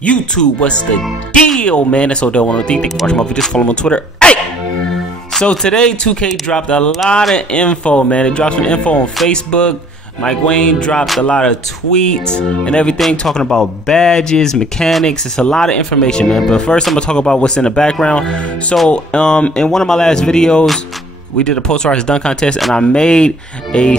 YouTube, what's the deal, man? That's to think. Thank you for watching my videos. Follow me on Twitter. Hey! So today, 2K dropped a lot of info, man. It dropped some info on Facebook. Mike Wang dropped a lot of tweets and everything talking about badges, mechanics. It's a lot of information, man. But first, I'm gonna talk about what's in the background. So, um, in one of my last videos, we did a posterized dunk contest, and I made a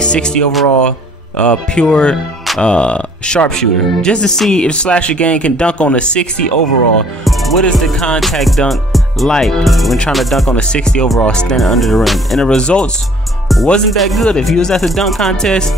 60 overall uh, pure uh, sharpshooter just to see if Slasher Gang can dunk on a 60 overall. What is the contact dunk like when trying to dunk on a 60 overall standing under the rim? And the results wasn't that good. If you was at the dunk contest,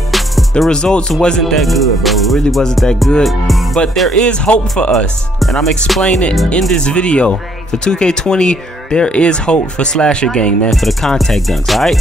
the results wasn't that good, bro. It really wasn't that good. But there is hope for us, and I'm explaining it in this video. For 2K20, there is hope for Slasher Gang, man, for the contact dunks, alright?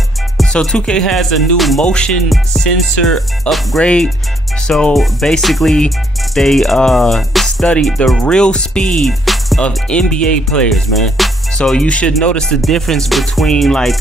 So 2K has a new motion sensor upgrade. So basically, they uh, study the real speed of NBA players, man. So you should notice the difference between like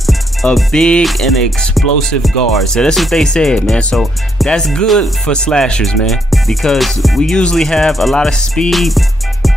a big and explosive guard. So that's what they said, man. So that's good for slashers, man, because we usually have a lot of speed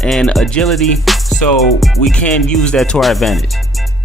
and agility, so we can use that to our advantage.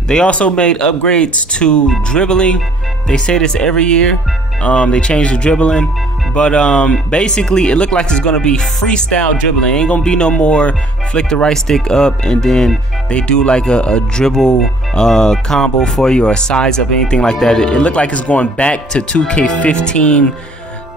They also made upgrades to dribbling. They say this every year. Um, they changed the dribbling, but um, basically it looked like it's gonna be freestyle dribbling. Ain't gonna be no more flick the right stick up and then they do like a, a dribble uh, combo for you or a size up anything like that. It, it looked like it's going back to 2K15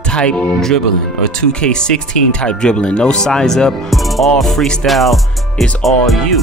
type dribbling or 2K16 type dribbling. No size up, all freestyle is all you,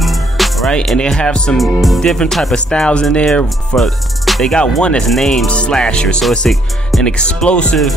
right? And they have some different type of styles in there. For they got one that's named Slasher, so it's a, an explosive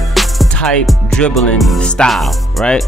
type dribbling style, right?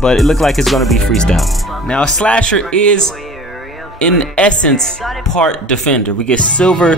But it looked like it's gonna be freestyle. Now, Slasher is in essence part defender. We get silver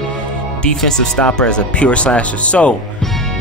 defensive stopper as a pure slasher. So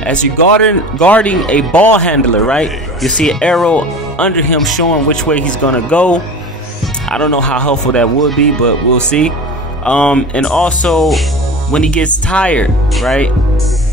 as you're guarding, guarding a ball handler, right? You see an arrow under him showing which way he's gonna go. I don't know how helpful that would be, but we'll see. Um, and also, when he gets tired, right?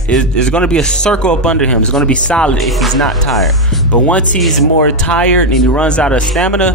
There's going to be a circle up under him. It's going to be solid if he's not tired. But once he's more tired and he runs out of stamina,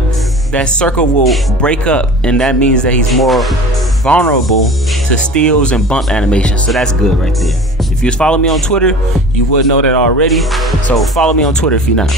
that circle will break up, and that means that he's more vulnerable to steals and bump animations. So that's good right there. If you follow me on Twitter, you would know that already. So follow me on Twitter if you're not.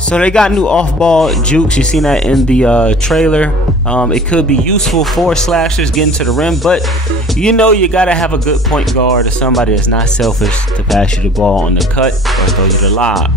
So they got new off-ball jukes. You seen that in the uh, trailer. Um, it could be useful for slashers getting to the rim, but you know you gotta have a good point guard or somebody that's not selfish to pass you the ball on the cut or throw you the lob.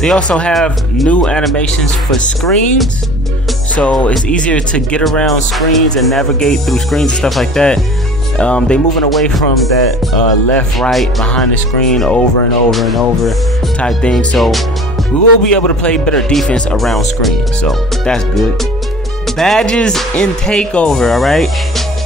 They also have new animations for screens, so it's easier to get around screens and navigate through screens and stuff like that. Um, they moving away from that uh, left, right, behind the screen, over and over and over type thing. So we will be able to play better defense around screens. So that's good. Badges in Takeover, all right.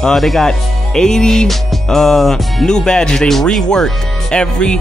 Uh, they got 80 uh, new badges. They reworked every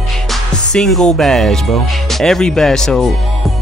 single badge, bro. Every badge. So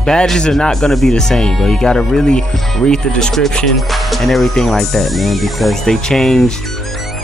badges are not gonna be the same, bro. You gotta really read the description and everything like that, man, because they changed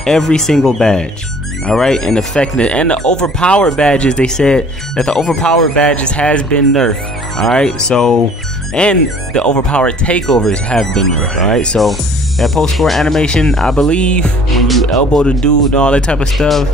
every single badge. All right, and affecting it, and the overpowered badges. They said that the overpowered badges has been nerfed. All right, so and the overpowered takeovers have been nerfed. All right, so that post score animation, I believe, when you elbow the dude and all that type of stuff,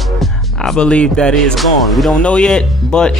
I believe that is gone. We don't know yet, but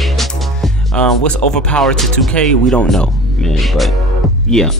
um, what's overpowered to 2K, we don't know, man. But yeah,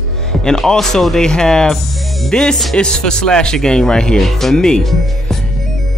and also they have this is for slasher game right here for me.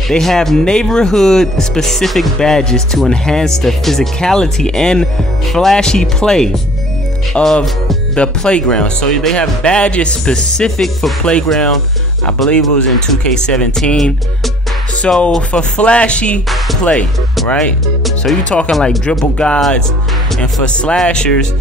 They have neighborhood specific badges to enhance the physicality and flashy play of the playground. So they have badges specific for playground. I believe it was in 2K17. So for flashy play, right? So you're talking like dribble guides and for slashers,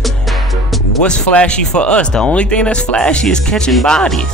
what's flashy for us? The only thing that's flashy is catching bodies.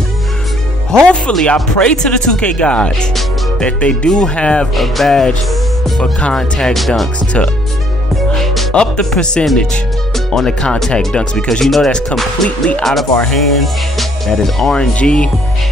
Hopefully, I pray to the 2K gods that they do have a badge for contact dunks to up the percentage on the contact dunks because you know that's completely out of our hands. That is RNG,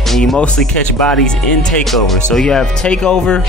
and you mostly catch bodies in takeover. So you have takeover,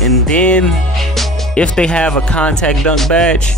and then if they have a contact dunk badge,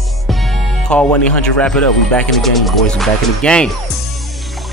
call 1 800 wrap it up. We back in the game, boys. We back in the game.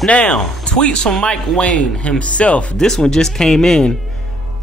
Now, tweets from Mike Wang himself. This one just came in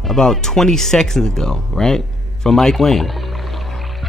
about 20 seconds ago, right? From Mike Wang.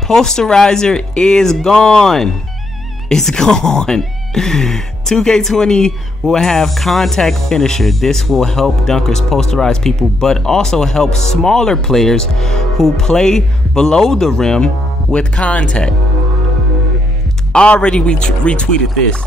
Posterizer is gone. It's gone. 2K20 will have contact finisher. This will help dunkers posterize people, but also help smaller players who play below the rim with contact. Already we retweeted this.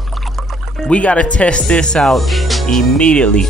We gotta test this out immediately.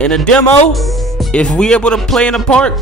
In a demo, if we able to play in the park,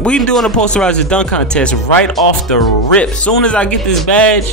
we doing a posterizer dunk contest right off the rip. Soon as I get this badge,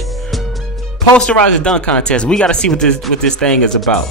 posterizer dunk contest. We gotta see what this what this thing is about.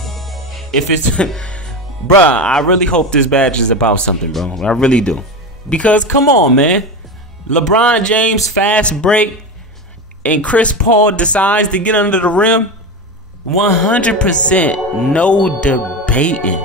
If it's bruh, I really hope this badge is about something, bro. I really do. Because come on, man. LeBron James fast break and Chris Paul decides to get under the rim. 100% no debating.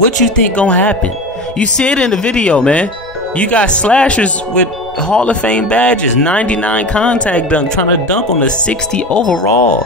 What you think gonna happen? You see it in the video, man. You got slashers with Hall of Fame badges, 99 contact dunk, trying to dunk on the 60 overall.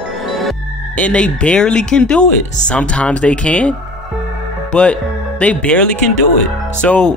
And they barely can do it. Sometimes they can, but they barely can do it. So,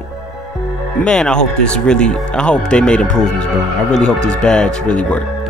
man, I hope this really, I hope they made improvements, bro. I really hope this badge really worked.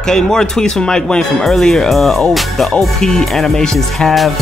Okay, more tweets from Mike Wang from earlier. Uh, oh, the OP animations have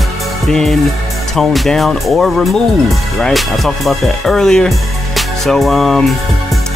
been toned down or removed, right? I talked about that earlier. So, um,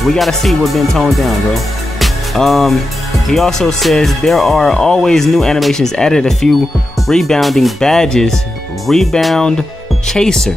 we gotta see what's been toned down, bro. Um, he also says there are always new animations added. A few rebounding badges. Rebound chaser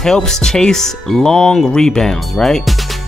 helps chase long rebounds, right?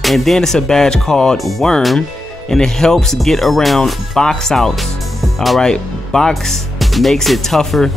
And then it's a badge called worm and it helps get around box outs. All right, box makes it tougher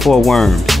for worms.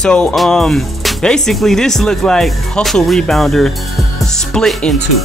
So um, basically, this looked like hustle rebounder split in two.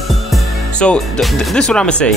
So th- th- this is what I'm gonna say.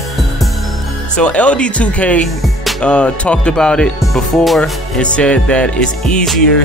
So LD2K uh, talked about it before and said that it's easier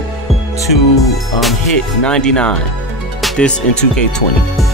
to um, hit 99 this in 2K20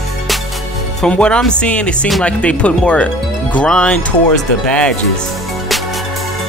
from what I'm seeing, it seemed like they put more grind towards the badges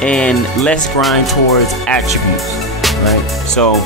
and less grind towards attributes, right? So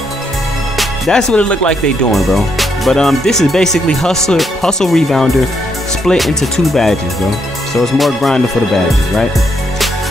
that's what it looked like they doing, bro. But um, this is basically hustle, hustle rebounder split into two badges, bro. So it's more grinding for the badges, right?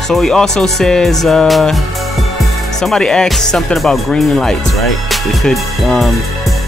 So he also says, uh, somebody asked something about green lights, right? It could um,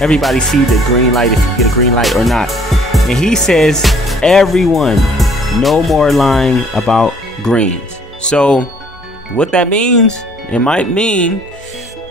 everybody see the green light if you get a green light or not. And he says, everyone, no more lying about greens. So, what that means, it might mean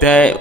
that,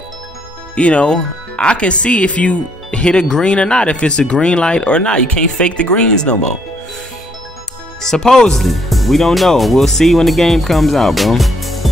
you know, I can see if you hit a green or not, if it's a green light or not. You can't fake the greens no more. Supposedly, we don't know. We'll see when the game comes out, bro.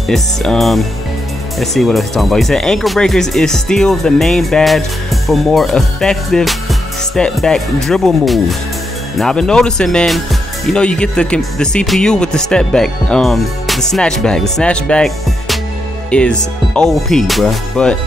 It's um let's see what else he's talking about. He said Ankle Breakers is still the main badge for more effective step back dribble moves. Now I've been noticing, man. You know, you get the the CPU with the step back, um, the snatch back. The snatch back is OP, bro. But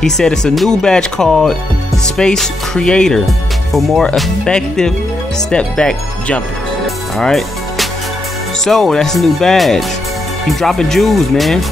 he said it's a new badge called Space Creator for more effective step back jumpers. All right. So that's a new badge. He's dropping jewels, man.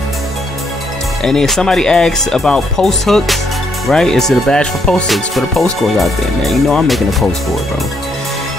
And then somebody asks about post hooks right? Is it a badge for posters for the post scores out there, man? You know I'm making a post score, bro.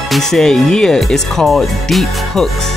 He said, yeah, it's called Deep Hooks.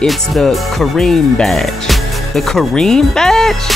It's the Kareem badge. The Kareem badge?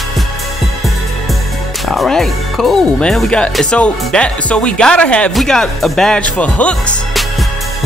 All right, cool, man. We got so that so we gotta have we got a badge for hooks.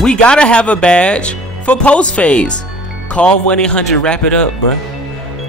We gotta have a badge for post fade. Call 1 800 wrap it up, bro.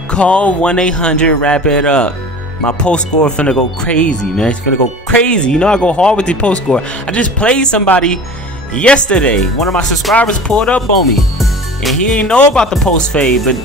Call 1 800 wrap it up. My post score finna go crazy, man. It's gonna go crazy. You know I go hard with the post score. I just played somebody yesterday. One of my subscribers pulled up on me. And he didn't know about the post fade, but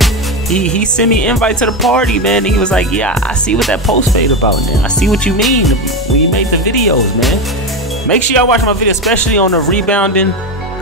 he he sent me invite to the party, man. And he was like, Yeah, I see what that post fade about, man. I see what you mean when you made the videos, man. Make sure y'all watch my video, especially on the rebounding.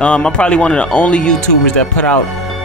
Um, I'm probably one of the only YouTubers that put out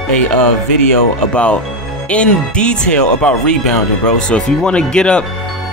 a uh, video about in detail about rebounding, bro. So if you want to get up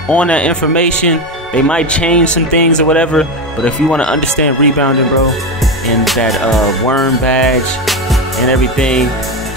on that information, they might change some things or whatever. But if you want to understand rebounding, bro, and that uh, worm badge and everything,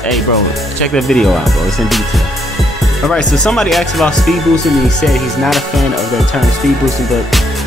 hey, bro, check that video out, bro. It's in detail. All right, so somebody asked about speed boosting, and he said he's not a fan of the term speed boosting, but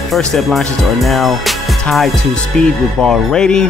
first step launches are now tied to speed with ball rating,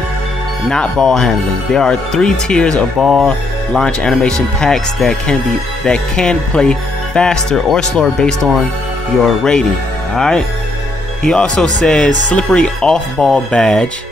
not ball handling. There are three tiers of ball launch animation packs that can be that can play faster or slower based on your rating. All right. He also says slippery off ball badge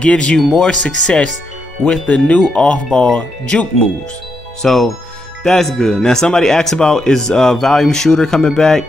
gives you more success with the new off ball juke moves. So that's good. Now somebody asked about is uh, volume shooter coming back.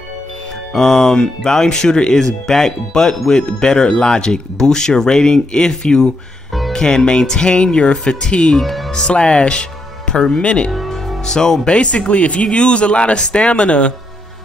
Um, volume shooter is back, but with better logic. Boost your rating if you can maintain your fatigue slash per minute. So basically, if you use a lot of stamina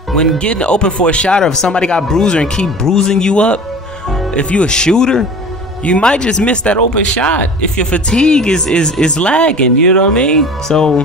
when getting open for a shot, or if somebody got bruiser and keep bruising you up, if you a shooter, you might just miss that open shot if your fatigue is is is lagging. You know what I mean? So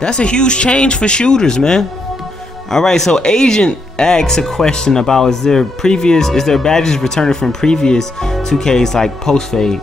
that's a huge change for shooters, man. All right, so Agent asks a question about is there previous is there badges returning from previous 2Ks like post fade,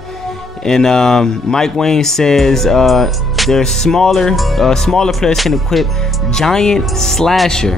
and um, Mike Wang says uh, there's smaller uh, smaller players can equip giant slasher,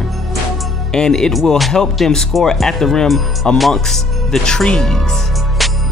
and it will help them score at the rim amongst the trees.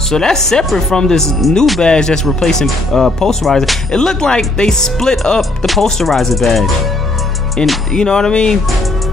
So that's separate from this new badge that's replacing uh, Posterizer. It looked like they split up the Posterizer badge, and you know what I mean.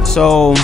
So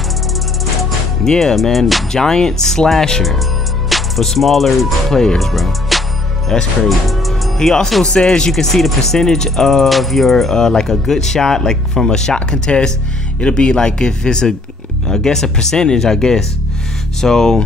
yeah, man, giant slasher for smaller players, bro. That's crazy. He also says you can see the percentage of your uh, like a good shot, like from a shot contest. It'll be like if it's a, I guess a percentage, I guess. So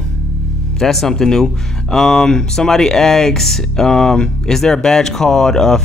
that's something new. Um, somebody asks, um, is there a badge called a uh,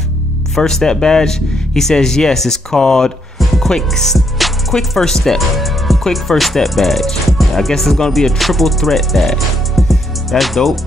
first step badge? He says yes. It's called quick, quick first step, quick first step badge. I guess it's gonna be a triple threat badge. That's dope.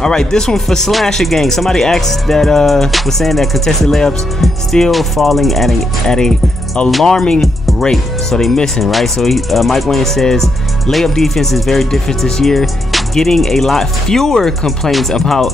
All right, this one for Slasher Gang. Somebody asked that uh was saying that contested layups still falling at a at a alarming rate. So they missing right. So he, uh, Mike Wang says layup defense is very different this year getting a lot fewer complaints about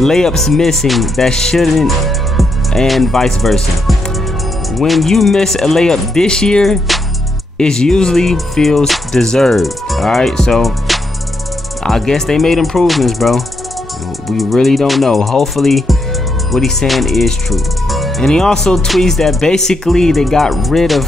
layups missing that shouldn't and vice versa. When you miss a layup this year, it usually feels deserved. Alright, so I guess they made improvements, bro. We really don't know. Hopefully, what he's saying is true. And he also tweets that basically they got rid of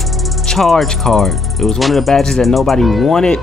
charge card. It was one of the badges that nobody wanted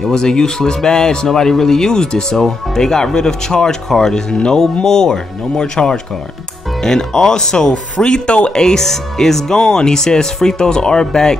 it was a useless badge. Nobody really used it. So they got rid of charge card. There's no more. No more charge card. And also, free throw ace is gone. He says free throws are back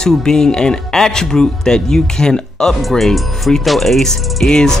to being an attribute that you can upgrade. Free throw ace is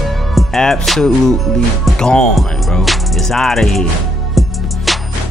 absolutely gone, bro. It's out of here.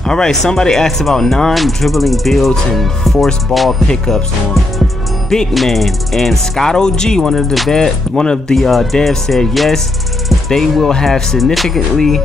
All right, somebody asked about non-dribbling builds and forced ball pickups on big man. And Scott OG, one of the vet, one of the uh, devs, said yes, they will have significantly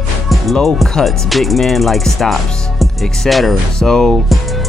low cuts, big man like stops, etc. So,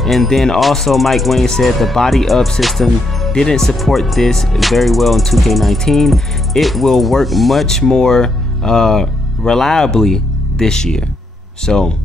and then also Mike Wang said the body up system didn't support this very well in 2K19. It will work much more uh, reliably this year. So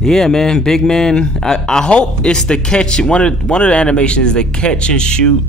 yeah, man, big man. I, I hope it's the catch. One of one of the animations is the catch and shoot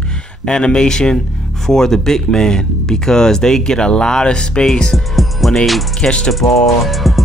animation for the big man because they get a lot of space when they catch the ball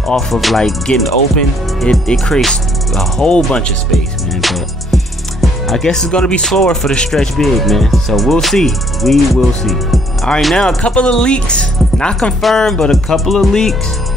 off of like getting open. It, it creates a whole bunch of space, man. But I guess it's gonna be slower for the stretch big, man. So we'll see. We will see. All right, now a couple of leaks, not confirmed, but a couple of leaks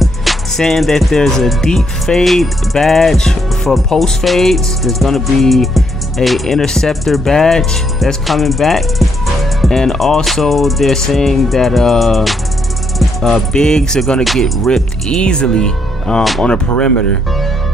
saying that there's a deep fade badge for post fades. There's gonna be a interceptor badge that's coming back, and also they're saying that uh, uh, bigs are gonna get ripped easily um, on a perimeter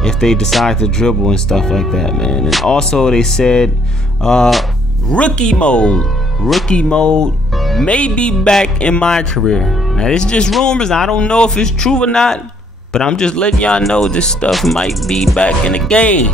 if they decide to dribble and stuff like that, man. And also they said uh, rookie mode, rookie mode may be back in my career. Now it's just rumors. I don't know if it's true or not. But I'm just letting y'all know this stuff might be back in the game.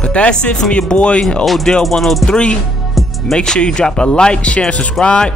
But that's it from your boy Odell103. Make sure you drop a like, share, and subscribe.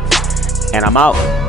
And I'm out.